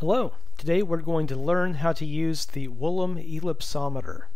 Hello, today we're going to learn how to use the Woollam ellipsometer.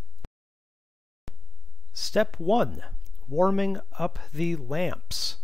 Step 1. Warming up the lamps.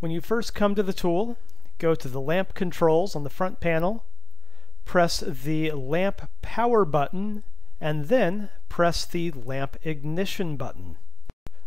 When you first come to the tool, go to the lamp controls on the front panel, press the lamp power button, and then press the lamp ignition button.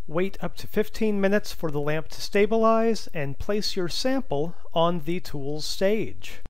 Wait up to 15 minutes for the lamp to stabilize and place your sample on the tool's stage.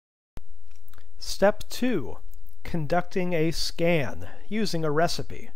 Step 2. Conducting a scan using a recipe.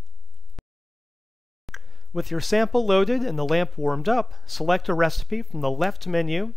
With your sample loaded and the lamp warmed up, select a recipe from the left menu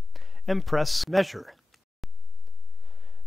and press Measure.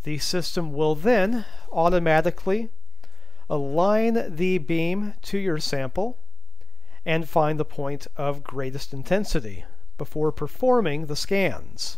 The system will then automatically align the beam to your sample and find the point of greatest intensity before performing the scans.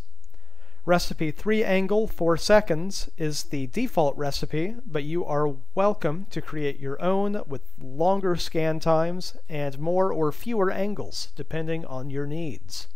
Recipe 3 angle 4 seconds is the default recipe, but you are welcome to create your own with longer scan times and more or fewer angles depending on your needs.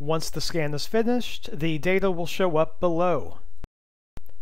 Once the scan is finished, the data will show up below.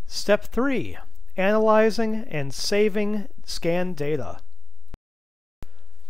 Step 3. Analyzing and saving scan data.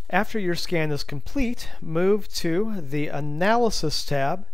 After your scan is complete, move to the Analysis tab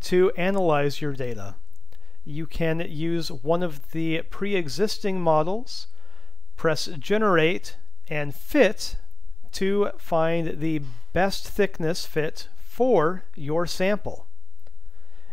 to analyze your data. You can use one of the pre-existing models, press Generate and Fit to find the best thickness fit for your sample.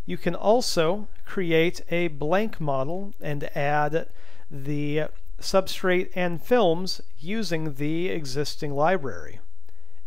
You can also create a blank model and add the substrate and films using the existing library.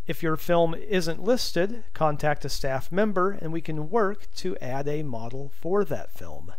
If your film isn't listed, contact a staff member and we can work to add a model for that film.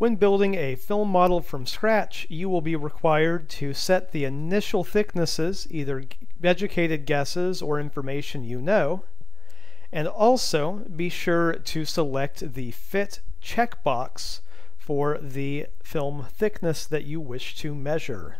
When building a film model from scratch, you will be required to set the initial thicknesses, either educated guesses or information you know, and also be sure to select the Fit checkbox for the film thickness that you wish to measure.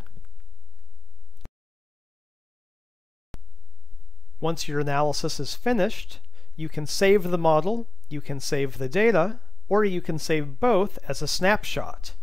Once your analysis is finished, you can save the model, you can save the data, or you can save both as a snapshot.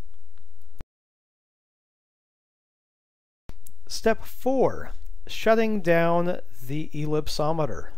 Step 4. Shutting down the ellipsometer.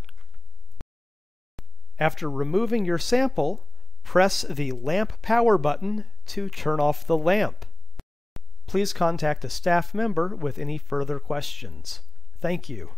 After removing your sample, press the lamp power button to turn off the lamp. Please contact a staff member with any further questions. Thank you.